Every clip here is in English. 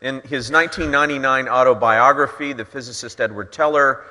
In his 1999 autobiography, the physicist Edward Teller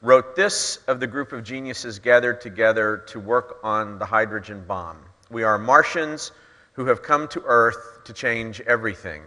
wrote this of the group of geniuses gathered together to work on the hydrogen bomb We are Martians who have come to Earth to change everything.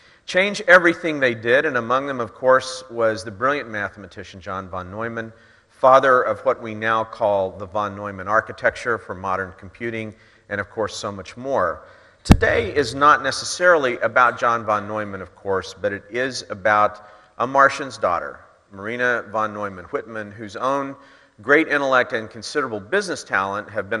Change everything they did, and among them, of course, was the brilliant mathematician John von Neumann, father of what we now call the von Neumann architecture for modern computing, and of course, so much more. Today is not necessarily about John von Neumann, of course, but it is about a Martian's daughter, Marina von Neumann Whitman, whose own great intellect and considerable business talent have been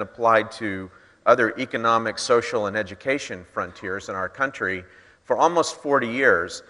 applied to other economic, social, and education frontiers in our country for almost 40 years.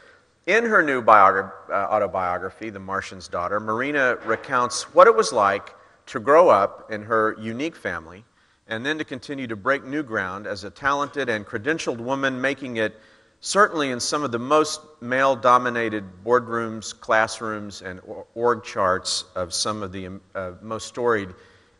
In her new uh, autobiography, The Martian's Daughter, Marina recounts what it was like to grow up in her unique family and then to continue to break new ground as a talented and credentialed woman, making it certainly in some of the most male dominated boardrooms, classrooms, and org charts of some of the uh, most storied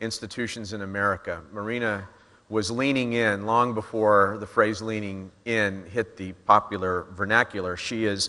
institutions in America. Marina was leaning in long before the phrase leaning in hit the popular vernacular. She is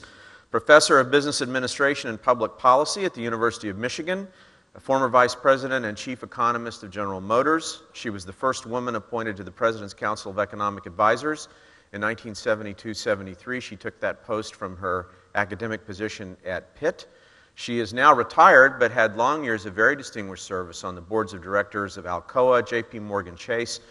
professor of business administration and public policy at the University of Michigan a former vice president and chief economist of General Motors. She was the first woman appointed to the President's Council of Economic Advisors. In 1972 73, she took that post from her academic position at Pitt. She is now retired, but had long years of very distinguished service on the boards of directors of Alcoa, J.P. Morgan Chase,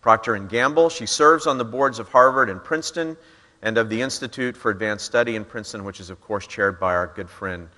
Procter & Gamble. She serves on the boards of Harvard and Princeton and of the Institute for Advanced Study in Princeton, which is, of course, chaired by our good friend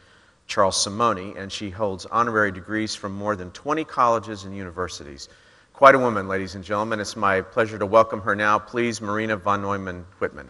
Charles Simonyi, and she holds honorary degrees from more than 20 colleges and universities. Quite a woman, ladies and gentlemen. It's my pleasure to welcome her now. Please, Marina von Neumann Whitman.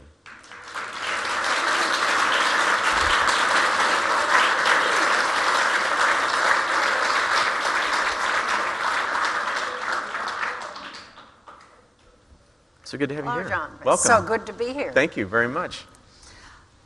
So good to have Hello, you here. John. Welcome. It's so good to be here. Thank you very much.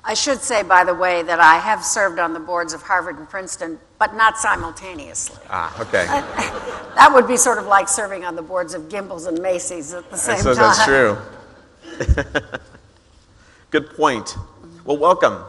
I should say, by the way, that I have served on the boards of Harvard and Princeton, but not simultaneously. Ah, okay. That would be sort of like serving on the boards of Gimbels and Macy's at the same so time. that's true. Good point. Well, welcome.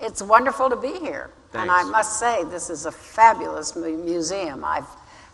It's wonderful to be here. And I must say, this is a fabulous mu- museum. I've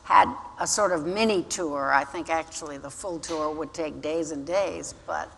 had a sort of mini tour. I think actually the full tour would take days and days, but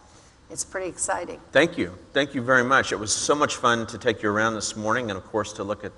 it's pretty exciting. Thank you. Thank you very much. It was so much fun to take you around this morning and, of course, to look at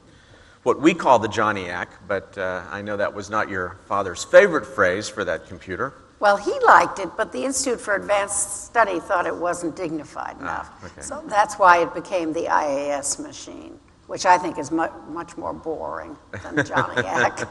what we call the JOHNNIAC, but uh, I know that was not your father's favorite phrase for that computer. Well, he liked it, but the Institute for Advanced Study thought it wasn't dignified enough. Ah, okay. So that's why it became the IAS machine, which I think is mu- much more boring than Johnny Ack.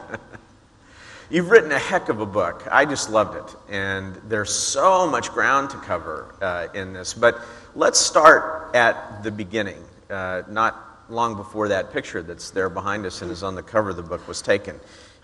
You've written a heck of a book. I just loved it. And there's so much ground to cover uh, in this. But let's start at the beginning, uh, not long before that picture that's there behind us and is on the cover of the book was taken.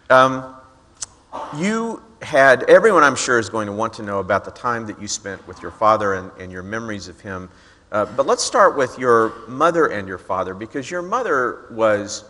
Um, you had, everyone I'm sure is going to want to know about the time that you spent with your father and, and your memories of him. Uh, but let's start with your mother and your father because your mother was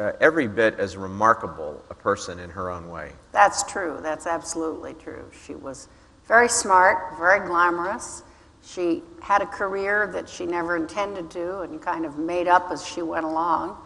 uh, every bit as remarkable a person in her own way. That's true. That's absolutely true. She was very smart, very glamorous. She had a career that she never intended to and kind of made up as she went along.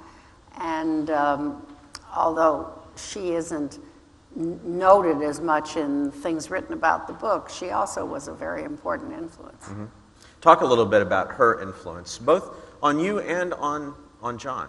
And um, although she isn't noted as much in things written about the book, she also was a very important influence. Talk a little bit about her influence, both on you and on, on John.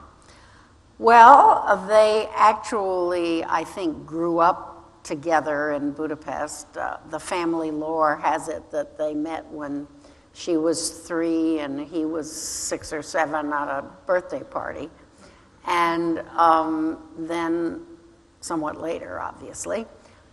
Well, they actually, I think, grew up together in Budapest. Uh, the family lore has it that they met when she was three and he was six or seven at a birthday party. And um, then, somewhat later, obviously,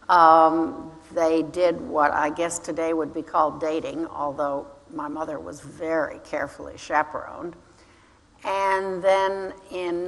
um, they did what I guess today would be called dating, although my mother was very carefully chaperoned. And then in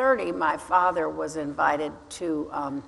1930, my father was invited to, um,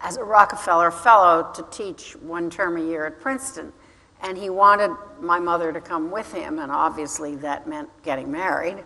as a Rockefeller Fellow, to teach one term a year at Princeton. And he wanted my mother to come with him, and obviously that meant getting married.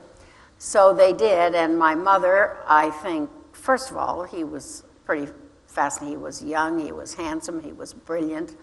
So they did, and my mother, I think, first of all, he was pretty fascinating. He was young, he was handsome, he was brilliant.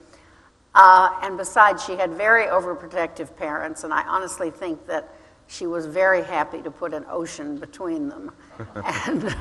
Uh, and besides, she had very overprotective parents, and I honestly think that she was very happy to put an ocean between them. and,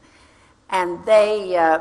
and they, uh,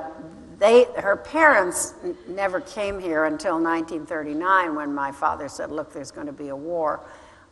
they, her parents n- never came here until 1939 when my father said, Look, there's going to be a war.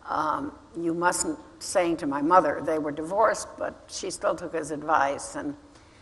Um, you mustn't, saying to my mother, they were divorced, but she still took his advice. And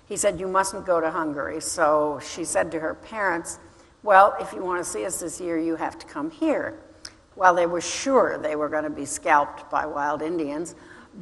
he said, You mustn't go to Hungary. So she said to her parents, Well, if you want to see us this year, you have to come here. Well, they were sure they were going to be scalped by wild Indians,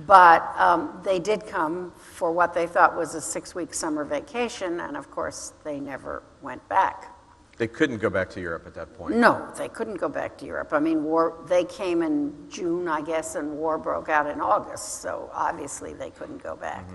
but um, they did come for what they thought was a six week summer vacation, and of course, they never went back. They couldn't go back to Europe at that point. No, they couldn't go back to Europe. I mean, war, they came in June, I guess, and war broke out in August, so obviously they couldn't go back.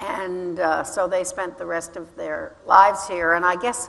And uh, so they spent the rest of their lives here. And I guess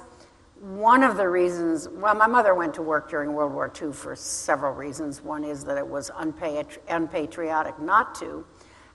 one of the reasons, well, my mother went to work during World War II for several reasons. One is that it was unpatri- unpatriotic not to.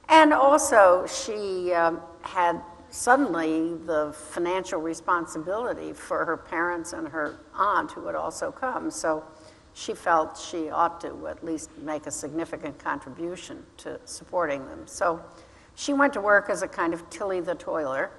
And also, she um, had suddenly the financial responsibility for her parents and her aunt, who had also come. So she felt she ought to at least make a significant contribution to supporting them. So she went to work as a kind of Tillie the Toiler,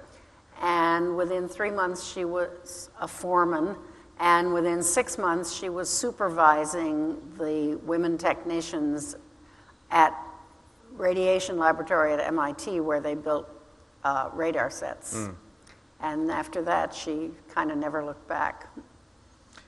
and within three months she was a foreman, and within six months she was supervising the women technicians at radiation laboratory at MIT where they built uh, radar sets. And after that, she kind of never looked back.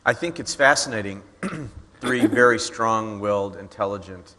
I think it's fascinating. Three very strong willed, intelligent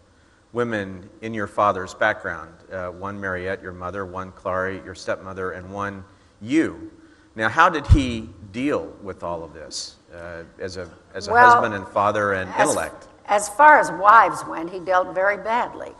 women in your father's background uh, one Mariette, your mother, one Clary, your stepmother, and one you. Now, how did he deal with all of this uh, as a, as a Well, husband and father and As- intellect? As far as wives went, he dealt very badly.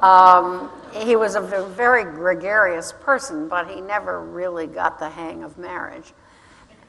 Um, he was a very gregarious person, but he never really got the hang of marriage.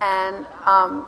And um,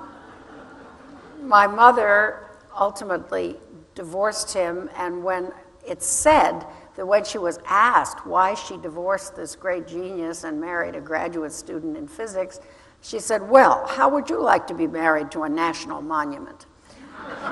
my mother ultimately divorced him, and when it's said that when she was asked why she divorced this great genius and married a graduate student in physics, she said, Well, how would you like to be married to a national monument?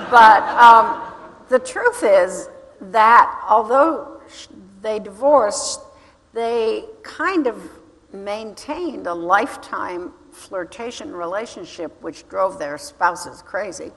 But um, the truth is that although they divorced, they kind of maintained a lifetime flirtation relationship which drove their spouses crazy.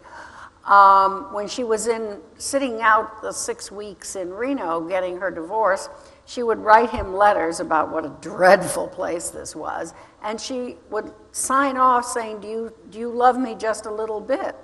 Um, when she was in sitting out the six weeks in Reno getting her divorce, she would write him letters about what a dreadful place this was, and she would sign off saying, "Do you do you love me just a little bit?"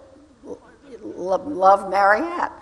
Love, love Mariette,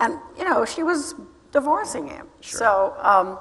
and you know she was divorcing him. So um,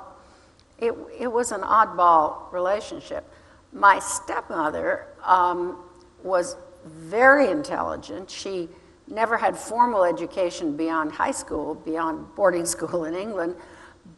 it it was an oddball relationship. My stepmother um, was very intelligent. She never had formal education beyond high school, beyond boarding school in England.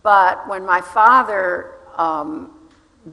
But when my father um,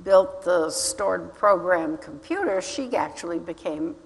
built the stored program computer, she actually became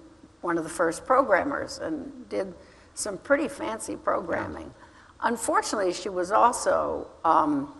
one of the first programmers and did some pretty fancy programming. Unfortunately, she was also um,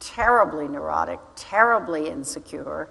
terribly neurotic, terribly insecure.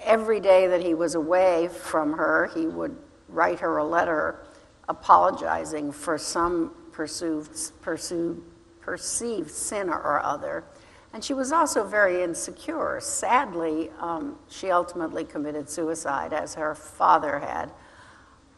Every day that he was away from her, he would write her a letter apologizing for some pursued, pursued, perceived sin or other. And she was also very insecure. Sadly, um, she ultimately committed suicide, as her father had.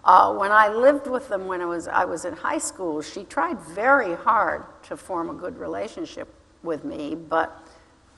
Uh, when I lived with them when I was, I was in high school, she tried very hard to form a good relationship with me, but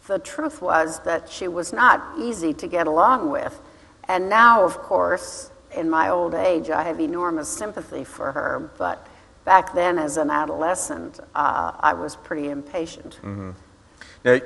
the truth was that she was not easy to get along with. And now, of course, in my old age, I have enormous sympathy for her, but back then, as an adolescent, uh, I was pretty impatient. Mm-hmm. Now,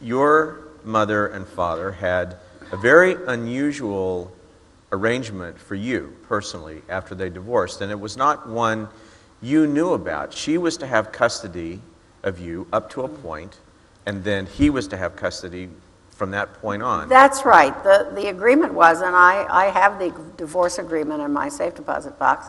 your mother and father had a very unusual arrangement for you personally after they divorced, and it was not one you knew about. She was to have custody of you up to a point, and then he was to have custody from that point on. That's right. The, the agreement was, and I, I have the divorce agreement in my safe deposit box,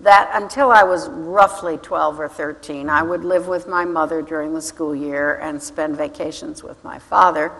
that until I was roughly 12 or 13, I would live with my mother during the school year and spend vacations with my father.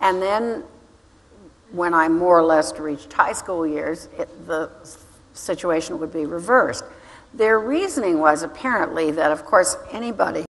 And then, when I more or less reached high school years, it, the situation would be reversed. their reasoning was apparently that, of course, anybody